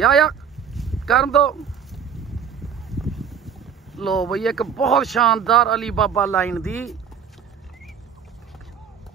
ਯਾ ਯਾ ਕਰਨ ਦੋ। ਲੋ ਬਈ ਇੱਕ ਬਹੁਤ ਸ਼ਾਨਦਾਰ ਅਲੀ ਬਾਬਾ ਲਾਈਨ ਦੀ।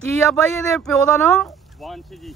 ਕੀ ਆ ਬਾਈ ਇਹਦੇ ਪਿਓ ਦਾ ਨਾਮ ਵਾਂਸ਼ ਜੀ।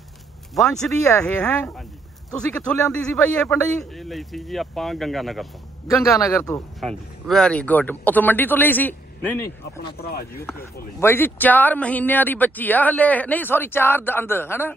ਵੰਸ਼ ਦੀ ਹੈ ਇਹ ਹੈ? ਹਾਂਜੀ। ਤੁਸੀਂ ਕਿੱਥੋਂ ਲਿਆਂਦੀ ਸੀ ਬਾਈ ਇਹ ਪੰਡਤ ਜੀ? ਇਹ ਲਈ ਸੀ ਜੀ ਆਪਾਂ ਗੰਗਾ ਨਗਰ ਤੋਂ। ਗੰਗਾ ਨਗਰ ਤੋਂ। ਹਾਂਜੀ। ਵੈਰੀ ਗੁੱਡ ਉਥੋਂ ਮੰਡੀ ਤੋਂ ਲਈ ਸੀ? ਨਹੀਂ ਨਹੀਂ ਆਪਣਾ ਭਰਾ ਜੀ ਉੱਥੇ ਲਈ। ਬਾਈ ਜੀ 4 ਮਹੀਨਿਆਂ ਦੀ ਬੱਚੀ ਆ ਹਲੇ। ਨਹੀਂ ਸੌਰੀ 4 ਦੰਦ ਹਨਾ?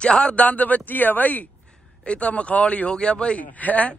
ਚਾਰ ਦੰਦ ਬੱਚੀ ਆ ਬਾਈ। ਇਹ ਤਾਂ ਮਖੌਲ ਹੀ ਹੋ ਗਿਆ ਬਾਈ ਹੈ?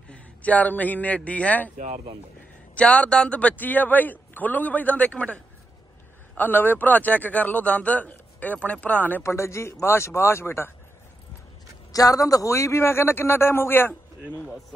4 ਮਹੀਨੇ ਏਡੀ ਹੈ? ਚਾਰ ਦੰਦ। ਚਾਰ ਦੰਦ ਬੱਚੀ ਆ ਬਾਈ ਖੋਲੋਗੇ ਬਾਈ ਦੰਦ ਇੱਕ ਮਿੰਟ। ਆ ਨਵੇਂ ਭਰਾ ਚੈੱਕ ਕਰ ਲਓ ਦੰਦ ਇਹ ਆਪਣੇ ਭਰਾ ਨੇ ਪੰਡਤ ਜੀ ਬਾਸ਼ ਬਾਸ਼ ਬੇਟਾ। ਚਾਰ ਦੰਦ ਹੋਈ ਵੀ ਮੈਂ ਕਹਿੰਦਾ ਕਿੰਨਾ ਟਾਈਮ ਹੋ ਗਿਆ? ਇਹਨੂੰ ਬਸ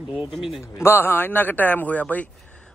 2 ਕੁ ਮਹੀਨੇ ਹੋਏ। ਵਾਹ ਹਾਂ ਇੰਨਾ ਕੁ ਟਾਈਮ ਹੋਇਆ ਬਾਈ।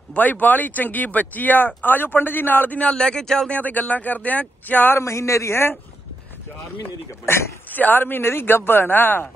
ਬਾਈ ਬਾਲੀ ਚੰਗੀ ਬੱਚੀ ਆ। ਆਜੋ ਪੰਡਤ ਜੀ ਨਾਲ ਦੀ ਨਾਲ ਲੈ ਕੇ ਚੱਲਦੇ ਆ ਤੇ ਗੱਲਾਂ ਕਰਦੇ ਆ। 4 ਮਹੀਨੇ ਦੀ ਹੈ? 4 ਮਹੀਨੇ ਦੀ ਕੱਪੜੀ 4 ਮਹੀਨੇ ਦੀ ਗੱਭਣ ਆ।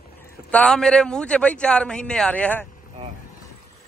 ਤਾਂ ਮੇਰੇ ਮੂੰਹ 'ਚ ਬਾਈ 4 ਮਹੀਨੇ ਆ ਰਿਹਾ ਹੈ।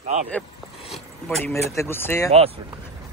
ਹਾਂ। ਬੜੀ ਮੇਰੇ ਤੇ ਗੁੱਸੇ ਆ। ਬਸ।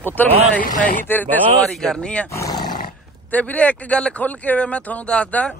ਪੁੱਤਰ ਮੈਂ ਹੀ ਮੈਂ ਹੀ ਤੇਰੇ ਤੇ। ਸਵਾਰੀ ਕਰਨੀ ਆ। ਤੇ ਵੀਰੇ ਇੱਕ ਗੱਲ ਖੁੱਲ ਕੇ ਮੈਂ ਤੁਹਾਨੂੰ ਦੱਸਦਾ।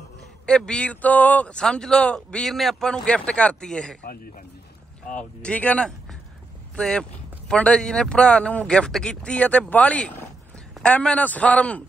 ਇਹ ਵੀਰ ਤੋਂ ਸਮਝ ਲਓ ਵੀਰ ਨੇ ਆਪਾਂ ਨੂੰ ਗਿਫਟ ਕਰਤੀ ਇਹ। ਹਾਂਜੀ ਹਾਂਜੀ। ਆਪ ਜੀ। ਠੀਕ ਹੈ ਨਾ? ਤੇ ਪੰਡਤ ਜੀ ਨੇ ਭਰਾ ਨੂੰ ਗਿਫਟ ਕੀਤੀ ਹੈ ਤੇ ਬਾਲੀ ਐਮਐਨਐਸ ਫਾਰਮ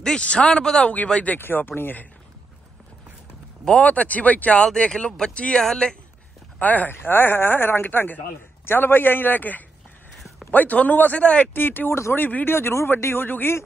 ਦੀ ਸ਼ਾਨ ਵਧਾਊਗੀ ਬਾਈ ਦੇਖਿਓ ਆਪਣੀ ਇਹ। ਬਹੁਤ ਅੱਛੀ ਬਾਈ ਚਾਲ ਦੇਖ ਲਓ ਬੱਚੀ ਹੈ ਹਲੇ। ਆਏ ਹਾਏ ਆਏ ਹਾਏ ਰੰਗ ਢੰਗ। ਚੱਲ ਬਾਈ। ਐਂ ਲੈ ਕੇ। ਬਾਈ ਤੁਹਾਨੂੰ ਬਸ ਇਹਦਾ ਐਟੀਟਿਊਡ ਥੋੜੀ ਵੀਡੀਓ ਜ਼ਰੂਰ ਵੱਡੀ ਹੋ ਜੂਗੀ।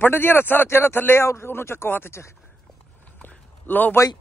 ਪੰਡਤ ਜੀ ਰੱਸਾ ਚਿਹਰਾ ਥੱਲੇ ਆ ਉਹਨੂੰ ਚੱਕੋ ਹੱਥ 'ਚ। ਲਓ ਬਾਈ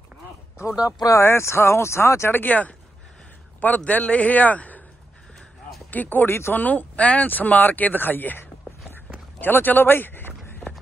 ਤੁਹਾਡਾ ਭਰਾ ਐ ਸਾਹੋਂ ਸਾਹ ਚੜ ਗਿਆ। ਪਰ ਦਿਲ ਇਹ ਆ ਕਿ ਘੋੜੀ ਤੁਹਾਨੂੰ ਐਨ ਸਮਾਰ ਕੇ ਦਿਖਾਈਏ। ਚਲੋ ਚਲੋ ਬਾਈ।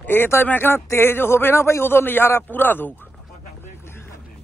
ਇਹ ਤਾਂ ਮੈਂ ਕਹਿੰਦਾ ਤੇਜ਼ ਹੋਵੇ ਨਾ ਬਾਈ ਉਦੋਂ ਨਜ਼ਾਰਾ ਪੂਰਾ ਦਊ।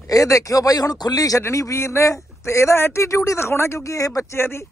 ਇਹ ਦੇਖਿਓ ਬਾਈ ਹੁਣ ਖੁੱਲੀ ਛੱਡਣੀ ਵੀਰ ਨੇ ਤੇ ਇਹਦਾ ਐਟੀਟਿਊਡ ਹੀ ਦਿਖਾਉਣਾ ਕਿਉਂਕਿ ਇਹ ਬੱਚਿਆਂ ਦੀ।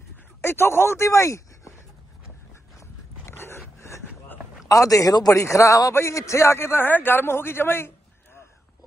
ਇੱਥੋਂ ਖੋਲਤੀ ਬਾਈ ਆਹ ਦੇਖ ਲਓ, ਬੜੀ ਖਰਾਬ ਆ ਬਾਈ ਇੱਥੇ ਆ ਕੇ ਤਾਂ ਹੈ, ਗਰਮ ਹੋ ਗਈ ਜਮਾਈ।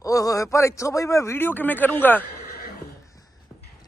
ਓਏ ਹੋਏ ਪਰ ਇੱਥੋਂ ਬਾਈ ਮੈਂ ਵੀਡੀਓ ਕਿਵੇਂ ਕਰੂੰਗਾ?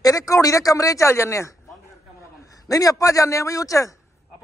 ਇਹਦੇ ਘੋੜੀ ਦੇ ਕਮਰੇ ਚੱਲ ਜੰਨੇ ਆ। ਨਹੀਂ ਨਹੀਂ, ਆਪਾਂ ਜਾਂਦੇ ਆ ਬਈ ਉੱਚ।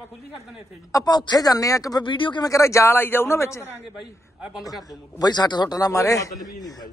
ਆਪਾਂ ਖੁੱਲੀ ਕਰ ਦਨੇ ਇੱਥੇ ਜੀ। ਆਪਾਂ ਉੱਥੇ ਜਾਂਦੇ ਆ ਕਿ ਫਿਰ ਵੀਡੀਓ ਕਿਵੇਂ ਕਰਾਂ ਜਾਲ ਆਈ ਜਾਊ ਨਾ ਵਿੱਚ। ਕਰਾਂਗੇ ਬਾਈ ਆ ਬੰਦ ਕਰ ਦੋ ਮੂੰਹ ਬਈ ਸੱਟ ਸੁੱਟ ਨਾ ਮਾਰੇ।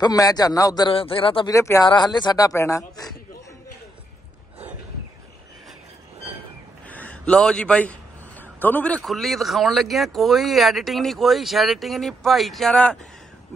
ਫਿਰ ਮੈਂ ਜਾਣਾ ਉਧਰ ਤੇਰਾ ਤਾਂ ਵੀਰੇ ਪਿਆਰ ਆ ਹੱਲੇ ਸਾਡਾ ਪੈਣਾ। ਲਓ ਜੀ ਬਾਈ ਤੁਹਾਨੂੰ ਵੀਰੇ ਖੁੱਲੀ ਦਿਖਾਉਣ ਲੱਗੇ ਆ ਕੋਈ ਐਡੀਟਿੰਗ ਨਹੀਂ ਕੋਈ ਸ਼ੈਡਿਟਿੰਗ ਨਹੀਂ ਭਾਈਚਾਰਾ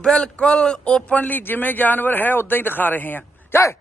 ਬਿਲਕੁਲ ਓਪਨਲੀ ਜਿਵੇਂ ਜਾਨਵਰ ਹੈ ਉਦਾਂ ਹੀ ਦਿਖਾ ਰਹੇ ਆ ਚੱਲ।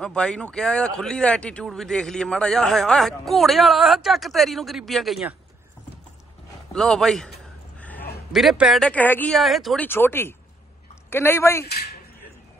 ਮੈਂ ਬਾਈ ਨੂੰ ਕਿਹਾ ਇਹਦਾ ਖੁੱਲੀ ਦਾ ਐਟੀਟਿਊਡ ਵੀ ਦੇਖ ਲਈਏ ਮਾੜਾ ਜਿਹਾ। ਹਾਏ ਹਾਏ ਘੋੜੇ ਵਾਲਾ ਚੱਕ ਤੇਰੀ ਨੂੰ ਗਰੀਬੀਆਂ ਗਈਆਂ। ਲਓ ਬਾਈ। ਵੀਰੇ ਪੈਡਕ ਹੈਗੀ ਆ ਇਹ ਥੋੜੀ ਛੋਟੀ। ਕਿ ਨਹੀਂ ਬਾਈ?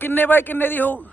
ਕਿੰਨੇ ਬਾਈ ਕਿੰਨੇ ਦੀ ਹੋਊ?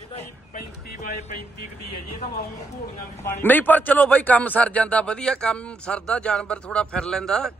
ਇਹ ਤਾਂ ਜੀ 35 ਬਾਏ 35 ਕੁ ਦੀ ਹੈ ਜੀ ਇਹ ਤਾਂ ਵਾਂਗ ਘੋੜੀਆਂ ਵੀ ਪਾਣੀ ਨਹੀਂ ਪਰ ਚਲੋ ਬਾਈ ਕੰਮ ਸਰ ਜਾਂਦਾ ਵਧੀਆ ਕੰਮ ਸਰਦਾ ਜਾਨਵਰ ਥੋੜਾ ਫਿਰ ਲੈਂਦਾ।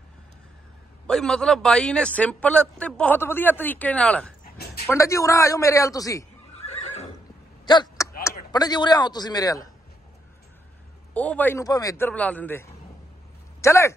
ਬਾਈ ਮਤਲਬ ਬਾਈ ਨੇ ਸਿੰਪਲ ਤੇ ਬਹੁਤ ਵਧੀਆ ਤਰੀਕੇ ਨਾਲ ਪੰਡਤ ਜੀ ਉਰਾਂ ਆਜੋ ਮੇਰੇ ਹਾਲ ਤੁਸੀਂ। ਪੰਡਤ ਜੀ ਉਰੇ ਆਓ ਤੁਸੀਂ ਮੇਰੇ ਹਾਲ ਉਹ ਬਾਈ ਨੂੰ ਭਾਵੇਂ ਇੱਧਰ ਬੁਲਾ ਦਿੰਦੇ ਚਲੇ।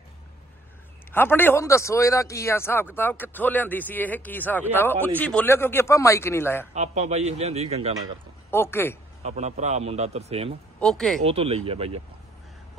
ਹਾਂ ਪੰਡਤ ਹੁਣ ਦੱਸੋ ਇਹਦਾ ਕੀ ਆ ਹਿਸਾਬ ਕਿਤਾਬ ਕਿੱਥੋਂ ਲਿਆਂਦੀ ਸੀ ਇਹ? ਕੀ ਹਿਸਾਬ ਕਿਤਾਬ ਉੱਚੀ। ਬੋਲਿਓ ਕਿਉਂਕਿ ਆਪਾਂ ਮਾਈਕ ਨਹੀਂ ਲਾਇਆ। ਆਪਾਂ ਬਾਈ ਇਹ ਲਿਆਂਦੀ ਗੰਗਾ ਨਗਰ ਤੋਂ। ਓਕੇ। ਆਪਣਾ ਭਰਾ ਮੁੰਡਾ ਤਰਸੇਮ। ਓਕੇ। ਉਹ ਤੋਂ ਲਈ ਆ ਬਾਈ ਆਪਾਂ।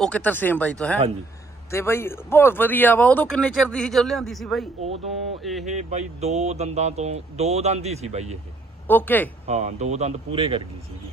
ਓਕੇ ਤਰਸੇਮ ਬਾਈ ਤੋਂ ਹੈ? ਹਾਂਜੀ। ਤੇ ਬਾਈ ਬਹੁਤ ਵਧੀਆ ਵਾ ਉਦੋਂ ਕਿੰਨੇ ਚਿਰ ਦੀ ਸੀ ਜਦੋਂ ਲਿਆਂਦੀ ਸੀ ਬਾਈ? ਉਦੋਂ ਇਹ ਬਾਈ ਦੋ ਦੰਦਾਂ ਤੋਂ ਦੋ ਦੰਦ ਹੀ ਸੀ ਬਾਈ ਇਹ। ਓਕੇ। ਹਾਂ ਦੋ ਦੰਦ ਪੂਰੇ ਕਰ ਗਈ ਸੀ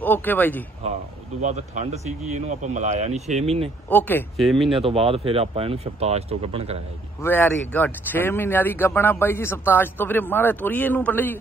ਓਕੇ ਬਾਈ ਜੀ। ਹਾਂ ਉਦੋਂ ਬਾਅਦ ਠੰਡ ਸੀਗੀ ਇਹਨੂੰ ਆਪਾਂ ਮਿਲਾਇਆ ਨਹੀਂ 6 ਮਹੀਨੇ। ਓਕੇ 6 ਮਹੀਨਿਆਂ ਤੋਂ ਬਾਅਦ ਫਿਰ ਆਪਾਂ ਇਹਨੂੰ ਸ਼ਪਤਾਸ਼ ਤੋਂ ਗੱਭਣ ਕਰਾਇਆ ਜੀ। ਵੈਰੀ ਗੁੱਡ 6 ਮਹੀਨਿਆਂ ਦੀ ਗੱਬਣਾ ਬਾਈ ਜੀ ਸਪਤਾਸ਼ ਤੋਂ ਵੀਰੇ ਮਾੜੇ ਤੋਰੀਏ ਨੂੰ ਪੰਡਤ ਜੀ।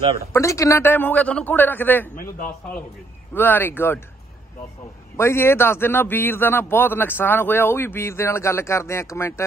ਲੈ ਬੇਟਾ। ਪੰਡਤ ਜੀ ਕਿੰਨਾ ਟਾਈਮ ਹੋ ਗਿਆ ਤੁਹਾਨੂੰ ਘੋੜੇ ਰੱਖਦੇ? ਮੈਨੂੰ 10 ਸਾਲ ਹੋ ਗਏ ਜੀ। ਵੈਰੀ ਗੁੱਡ 10 ਸਾਲ ਹੋ। ਬਾਈ ਜੀ ਇਹ ਦੱਸ ਦੇਣਾ ਵੀਰ ਦਾ ਨਾ ਬਹੁਤ ਨੁਕਸਾਨ ਹੋਇਆ ਉਹ ਵੀ ਵੀਰ ਦੇ ਨਾਲ ਗੱਲ ਕਰਦੇ ਆ ਕਮੈਂਟ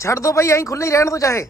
ਛੱਡ ਦੋ ਬਾਈ ਐਂ ਖੁੱਲੀ ਰਹਿਣ ਦੋ ਚਾਹੇ।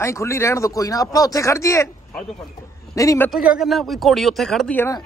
ਐਂ ਖੁੱਲੀ ਰਹਿਣ ਦੋ ਕੋਈ ਨਾ ਆਪਾਂ ਉੱਥੇ ਖੜ ਜੀਏ ਫੜ ਦੋ ਫੜ ਦੋ ਨਹੀਂ ਨਹੀਂ ਮੈਂ ਤਾਂ ਕਿਹਾ ਕਰਨਾ? ਕੋਈ ਘੋੜੀ ਉੱਥੇ ਖੜਦੀ ਹੈ ਨਾ।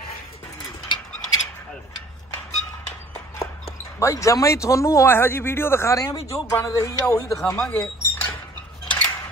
ਬਾਈ ਜਮਾ ਹੀ ਤੁਹਾਨੂੰ ਇਹੋ ਜੀ ਵੀਡੀਓ ਦਿਖਾ ਰਹੇ ਆ ਵੀ ਜੋ ਬਣ ਰਹੀ ਆ ਉਹੀ ਦਿਖਾਵਾਂਗੇ।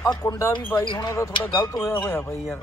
ਆ ਕੁੰਡਾ ਵੀ ਬਾਈ ਹੁਣ ਉਹਦਾ ਥੋੜਾ ਗਲਤ ਹੋਇਆ ਹੋਇਆ ਬਾਈ ਯਾਰ।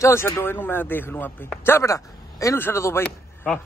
ਚਲ ਛੱਡੋ ਇਹਨੂੰ ਮੈਂ ਦੇਖ ਲੂੰ ਆਪੇ। ਚੱਲ ਬੇਟਾ ਇਹਨੂੰ ਛੱਡ ਦੋ ਬਾਈ। ਹਾਂ।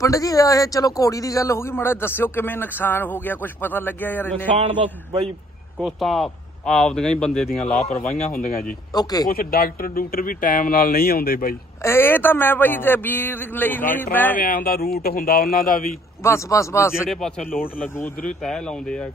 ਪੰਡਤ ਜੀ ਇਹ ਚਲੋ ਘੋੜੀ ਦੀ ਗੱਲ ਹੋ ਗਈ ਮਾੜਾ ਦੱਸਿਓ ਕਿਵੇਂ ਨੁਕਸਾਨ ਹੋ ਗਿਆ ਕੁਝ ਪਤਾ ਲੱਗਿਆ ਯਾਰ ਇੰਨੇ ਨੁਕਸਾਨ ਬਸ ਬਾਈ ਕੁਛ ਤਾਂ ਆਪਦੀਆਂ ਹੀ ਬੰਦੇ ਦੀਆਂ ਲਾਪਰਵਾਹੀਆਂ ਹੁੰਦੀਆਂ ਜੀ। ਓਕੇ ਕੁਛ ਡਾਕਟਰ ਡੂਕਟਰ ਵੀ ਟਾਈਮ ਨਾਲ ਨਹੀਂ ਆਉਂਦੇ ਬਾਈ। ਇਹ ਤਾਂ ਮੈਂ ਬਾਈ ਤੇ ਵੀਰ ਲਈ ਨਹੀਂ ਮੈਂ ਐਂ ਹੁੰਦਾ ਰੂਟ ਹੁੰਦਾ ਉਹਨਾਂ ਦਾ ਵੀ। ਬਸ ਬਸ ਬਸ। ਜਿਹੜੇ ਪਾਸੇ ਲੋਟ ਲੱਗੂ ਉਧਰ ਹੀ ਤਹਿ ਲਾਉਂਦੇ ਆ।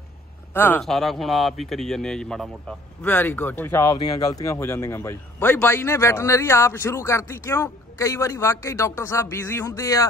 ਹਾਂ। ਸਾਰਾ ਹੁਣ ਆਪ ਹੀ ਕਰੀ ਜੰਨੇ ਆ ਜੀ ਮਾੜਾ ਮੋਟਾ। ਵੈਰੀ ਗੁੱਡ ਕੁਛ ਆਪ ਦੀਆਂ ਗਲਤੀਆਂ ਹੋ ਜਾਂਦੀਆਂ ਬਾਈ। ਬਾਈ ਬਾਈ ਨੇ ਵੈਟਰਨਰੀ ਆਪ ਸ਼ੁਰੂ ਕਰਤੀ ਕਿਉਂ? ਕਈ ਵਾਰੀ ਵਾਕਈ ਡਾਕਟਰ ਸਾਹਿਬ ਬਿਜ਼ੀ ਹੁੰਦੇ ਆ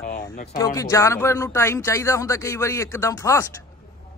ਕਿਉਂਕਿ ਜਾਨਵਰ ਨੂੰ ਟਾਈਮ ਚਾਹੀਦਾ ਹੁੰਦਾ ਕਈ ਵਾਰੀ ਇੱਕਦਮ ਫਾਸਟ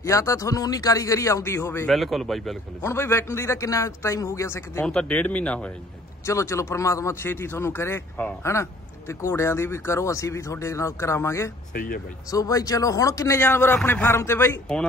ਜਾਂ ਤਾਂ ਤੁਹਾਨੂੰ ਉਨੀ ਕਾਰੀਗਰੀ ਆਉਂਦੀ ਹੋਵੇ। ਬਿਲਕੁਲ ਬਾਈ ਬਿਲਕੁਲ ਹੁਣ ਬਾਈ ਵੈਟਰਨਰੀ ਦਾ ਕਿੰਨਾ ਟਾਈਮ ਹੋ ਗਿਆ ਸਿੱਖਦੇ ਹੁਣ ਤਾਂ ਡੇਢ ਮਹੀਨਾ ਹੋਇਆ ਜੀ। ਚਲੋ ਚਲੋ ਪ੍ਰਮਾਤਮਾ ਛੇਤੀ ਤੁਹਾਨੂੰ ਕਰੇ ਹਨਾ? ਤੇ ਘੋੜਿਆਂ ਦੀ ਵੀ ਕਰੋ ਅਸੀਂ ਵੀ ਤੁਹਾਡੇ ਨਾਲ ਕਰਾਵਾਂਗੇ। ਸਹੀ ਹੈ ਬਾਈ। ਸੋ ਬਾਈ ਚਲੋ ਹੁਣ ਕਿੰਨੇ ਜਾਨਵਰ ਆਪਣੇ ਫਾਰਮ ਤੇ ਬਾਈ? ਹੁਣ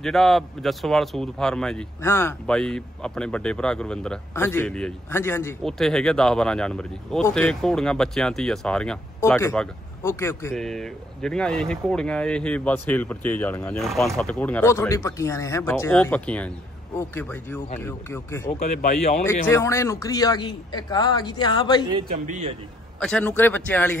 ਜਿਹੜਾ ਜੱਸੋਵਾਲ ਸੂਦ ਫਾਰਮ ਹੈ ਜੀ ਹਾਂ। ਬਾਈ ਆਪਣੇ ਵੱਡੇ ਭਰਾ ਗੁਰਵਿੰਦਰ ਆਸਟ੍ਰੇਲੀਆ ਜੀ। ਹਾਂਜੀ ਹਾਂਜੀ। ਉੱਥੇ ਹੈਗੇ 10 12 ਜਾਨਵਰ ਜੀ। ਉੱਥੇ ਘੋੜੀਆਂ ਬੱਚਿਆਂ ਤੇ ਆ ਸਾਰੀਆਂ ਲਗਭਗ। ਓਕੇ ਓਕੇ ਤੇ ਜਿਹੜੀਆਂ ਇਹ ਘੋੜੀਆਂ ਇਹ ਬਸ ਸੇਲ ਪਰਚੇਜ ਵਾਲੀਆਂ ਜਿਵੇਂ 5-7 ਘੋੜੀਆਂ ਉਹ ਰੱਖ ਤੁਹਾਡੀ ਲਈ ਪੱਕੀਆਂ ਨੇ ਹੈ ਬੱਚੇ ਉਹ ਪੱਕੀਆਂ ਜੀ। ਓਕੇ ਬਾਈ ਜੀ ਓਕੇ ਓਕੇ ਓਕੇ ਉਹ ਕਦੇ ਬਾਈ ਆਉਣਗੇ ਇੱਥੇ ਹੁਣ? ਇਹ ਨੁਕਰੀ ਆ ਗਈ ਇੱਕ ਆ ਆ ਗਈ ਤੇ ਆਹ ਬਾਈ। ਇਹ ਚੰਬੀ ਹੈ ਜੀ। ਅੱਛਾ ਨੁਕਰੇ ਬੱਚਿਆਂ ਵਾਲੀ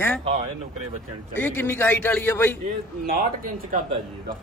ਹੈ? ਹਾਂ ਇਹ ਨੁਕਰੇ ਬੱਚਿਆਂ ਦੀ ਇਹ ਕਿੰਨੀ ਹਾਈਟ ਵਾਲੀ ਹੈ ਬਾਈ? ਇਹ 69 ਇੰਚ ਕੱਦ ਹੈ ਜੀ ਇਹਦਾ।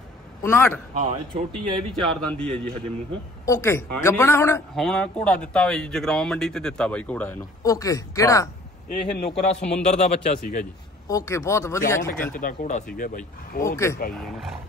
59 ਹਾਂ ਇਹ ਛੋਟੀ ਹੈ ਇਹ ਵੀ ਚਾਰ ਦੰਦੀ ਹੈ ਜੀ ਹਜੇ ਮੂੰਹ। ਓਕੇ ਗੱਬਣਾ ਹੁਣ? ਹੁਣ ਘੋੜਾ ਦਿੱਤਾ ਹੋਇਆ ਜੀ ਜਗਰਾਉਂ ਮੰਡੀ ਤੇ ਦਿੱਤਾ ਬਾਈ ਘੋੜਾ ਇਹਨੂੰ। ਓਕੇ ਕਿਹੜਾ? ਇਹ ਨੁਕਰਾ ਸਮੁੰਦਰ ਦਾ ਬੱਚਾ ਸੀਗਾ ਜੀ। ਓਕੇ ਬਹੁਤ ਵਧੀਆ 64 ਕੀਤਾ। ਇੰਚ ਦਾ ਘੋੜਾ ਸੀਗਾ ਬਾਈ ਉਹ। ਦਿੱਤਾ ਜੀ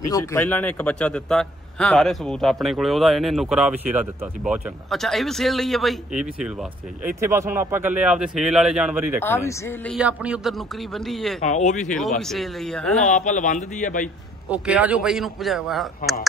ਇਹਨੂੰ। ਪਹਿਲਾਂ ਨੇ ਇੱਕ ਬੱਚਾ ਦਿੱਤਾ ਹਾਂ। ਸਾਰੇ ਸਬੂਤ ਆਪਣੇ ਕੋਲੇ ਉਹਦਾ ਇਹਨੇ ਨੁਕਰਾ ਵਿਸ਼ੇਰਾ ਦਿੱਤਾ ਸੀ ਬਹੁਤ ਚੰਗਾ। ਅੱਛਾ ਇਹ ਵੀ ਸੇਲ ਲਈ ਹੈ ਬਾਈ? ਇਹ ਵੀ ਸੇਲ ਵਾਸਤੇ ਹੈ ਜੀ। ਇੱਥੇ ਬਸ ਹੁਣ ਆਪਾਂ ਇਕੱਲੇ ਆਪਦੇ ਸੇਲ ਵਾਲੇ ਜਾਨਵਰ ਹੀ ਆ ਰੱਖਣੇ ਵੀ ਆ। ਸੇਲ ਲਈ ਆ ਆਪਣੀ ਉਧਰ ਨੁਕਰੀ ਬੰਦੀ ਜੇ। ਹਾਂ ਉਹ ਵੀ ਸੇਲ ਉਹ ਵੀ ਵਾਸਤੇ। ਸੇਲ ਲਈ ਆ ਉਹ ਆਪ ਲਵੰਦ ਦੀ ਹੈ ਬਾਈ। ਓਕੇ ਆ ਜਾਓ ਬਾਈ ਨੂੰ ਭਜਾਵਾ ਹਾਂ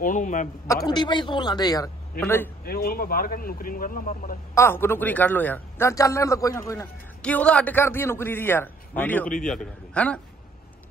ਉਹਨੂੰ ਮੈਂ ਕੁੰਡੀ ਬਾਈ ਤੂੰ ਲਾਂਦੇ ਯਾਰ। ਇਹਨੂੰ- ਇਹ ਉਹਨੂੰ ਮੈਂ ਬਾਹਰ ਕੱਢ ਨੁਕਰੀ ਨੂੰ ਕਰਨਾ ਮਾਰ ਮੜਾ ਆਹੋ ਕੋ ਨੁਕਰੀ ਕੱਢ ਲੋ ਯਾਰ। ਚੱਲ ਚੱਲ ਲੈਣ ਦਾ ਕੋਈ ਨਾ ਕੋਈ ਨਾ। ਕੀ ਉਹਦਾ ਅੱਡ ਕਰਦੀ ਹੈ ਨੁਕਰੀ ਦੀ ਯਾਰ? ਵੀਡੀਓ। ਨੁਕਰੀ ਦੀ ਅੱਡ ਕਰ ਦੇ ਹੈਨਾ?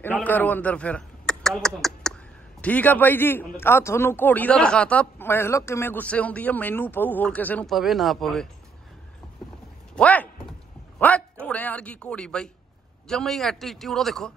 ਇਹਨੂੰ ਕਰੋ। ਅੰਦਰ ਫਿਰ। ਚੱਲ ਬਤਾ ਠੀਕ ਆ ਬਾਈ ਜੀ। ਆ ਤੁਹਾਨੂੰ ਘੋੜੀ ਦਾ ਦਿਖਾਤਾ। ਵੇਖ ਲਓ ਕਿਵੇਂ ਗੁੱਸੇ ਹੁੰਦੀ ਆ। ਮੈਨੂੰ ਪਊ ਹੋਰ ਕਿਸੇ ਨੂੰ ਪਵੇ ਨਾ ਪਵੇ। ਓਏ! ਓਏ ਘੋੜਿਆਂ ਵਰਗੀ ਘੋੜੀ ਬਾਈ। ਜਮੇ ਹੀ ਐਟੀਟਿਊਡ ਉਹ ਦੇਖੋ।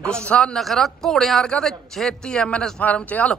ਗੁੱਸਾ ਨਖਰਾ ਘੋੜਿਆਂ ਵਰਗਾ ਤੇ ਛੇਤੀ ਐਮਐਨਐਸ ਫਾਰਮ ਚ ਆ। ਲੋ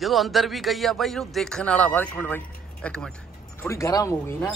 ਜਦੋਂ ਅੰਦਰ ਵੀ ਗਈ ਆ ਬਾਈ ਇਹਨੂੰ ਦੇਖਣ ਵਾਲਾ ਵਾ ਇੱਕ ਮਿੰਟ ਬਾਈ ਇੱਕ ਮਿੰਟ ਥੋੜੀ ਗਰਮ ਹੋ ਗਈ ਨਾ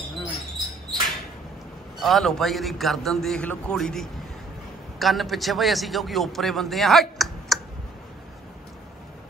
ਆ ਲੋ ਬਾਈ ਇਹਦੀ ਗਰਦਨ ਦੇਖ ਲਓ ਘੋੜੀ ਦੀ ਕੰਨ ਪਿੱਛੇ ਬਾਈ ਅਸੀਂ ਕਿਉਂਕਿ ਓਪਰੇ ਬੰਦੇ ਆ ਹਟ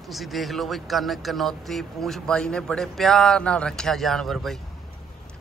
ਤੁਸੀਂ ਦੇਖ ਲਓ ਬਈ ਕੰਨ ਕਨੌਤੀ ਪੂੰਛ ਬਾਈ ਨੇ ਬੜੇ ਪਿਆਰ ਨਾਲ ਰੱਖਿਆ ਜਾਨਵਰ ਬਾਈ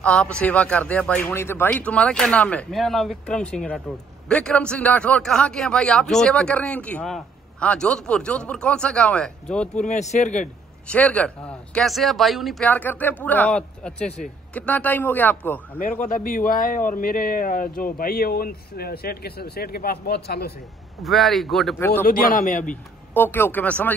ਆਪ ਸੇਵਾ ਕਰਦੇ ਆ बाई हुनी तो भाई तुम्हारा क्या नाम है मेरा नाम विक्रम सिंह राठौड़ विक्रम सिंह राठौर कहाँ के हैं भाई आप भी सेवा जोधपुर। कर रहे हैं इनकी हाँ हाँ जोधपुर जोधपुर कौन सा गांव है जोधपुर में शेरगढ़ शेरगढ़ हाँ कैसे है भाई उन्हीं प्यार करते हैं पूरा बहुत अच्छे से कितना टाइम हो गया आपको मेरे को तो अभी हुआ है और मेरे अ, जो भाई है वो उन सेठ के सेठ के पास बहुत सालों से है। वेरी गुड फिर वो तो लुधियाना में अभी ओके ओके मैं समझ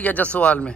गया जसोवाल में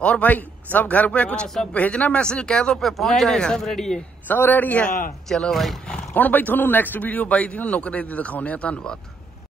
और भाई सब घर पे हाँ, कुछ सब- भेजना मैसेज कह दो पे पहुंच नहीं नहीं जाएगा सब रेडी है ਸਭ ਰੈਡੀ ਹੈ ਹਾਂ। ਚਲੋ ਬਾਈ ਹੁਣ ਬਾਈ ਤੁਹਾਨੂੰ ਨੈਕਸਟ ਵੀਡੀਓ ਬਾਈ ਦੀ ਨਾ ਨੁਕਰੇ ਦੀ ਦਿਖਾਉਨੇ ਆ ਧੰਨਵਾਦ